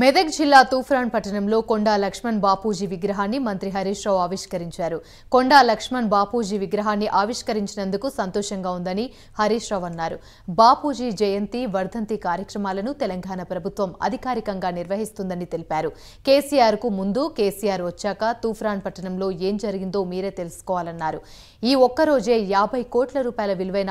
మెదక్ జిల్లా తూఫ్రాన్ పట్టణంలో కొండా లక్ష్మణ్ బాపూజీ విగ్రహాన్ని మంత్రి హరీష్ రావు ఆవిష్కరించారు. కొండా లక్ష్మణ్ బాపూజీ విగ్రహాన్ని ఆవిష్కరించినందుకు సంతోషంగా ఉందని హరీష్ రావు అన్నారు. బాపూజీ జయంతి వర్ధంతి కార్యక్రమాలను తెలంగాణ ప్రభుత్వం అధికారికంగా నిర్వహిస్తుందని తెలిపారు. కేసీఆర్కు ముందు కేసీఆర్ వచ్చాక తూఫ్రాన్ పట్టణంలో ఏం జరిగిందో మీరే తెలుసుకోవాలన్నారు. ఈ ఒక్కరోజే యాభై కోట్ల రూపాయల విలువైన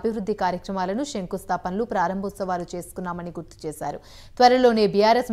అభివృద్ధి కార్యక్రమాలను శంకుస్థాపనలు ప్రారంభోత్సవాలు చేసుకున్నామని గుర్తు చేశారు. త్వరలోనే బీఆర్ఎస్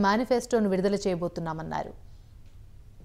మేనిఫెస్టోను విడుదల చేయబోతున్నామన్నారు.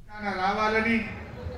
తెలంగాణ రావాలని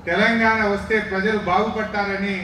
తెలంగాణ వస్తే ప్రజలు బాగుపడతారని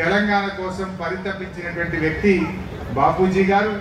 తెలంగాణ కోసం పరితపించినటువంటి వ్యక్తి బాపూజీ గారు.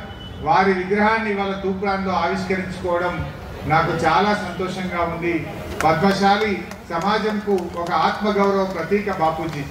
వారి విగ్రహాన్ని వాళ్ళ తూప్రాన్లో ఆవిష్కరించుకోవడం నాకు చాలా సంతోషంగా ఉంది. పద్మశాలి సమాజంకు ఒక ఆత్మగౌరవ ప్రతీక బాపూజీ.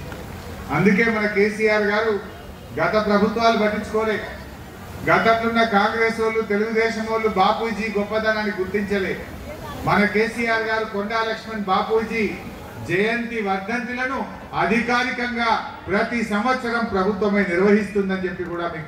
అందుకే మన కేసీఆర్ గారు గత ప్రభుత్వాలు పట్టించుకోలేదు గతంలో ఉన్న కాంగ్రెస్ వాళ్ళు తెలుగుదేశం వాళ్ళు బాపూజీ గొప్పదనాన్ని గుర్తించలే. మన కేసీఆర్ గారు కొండా లక్ష్మణ్ బాపూజీ జయంతి వర్ధంతులను అధికారికంగా ప్రతి సంవత్సరం ప్రభుత్వమే నిర్వహిస్తుందని చెప్పి కూడా మీకు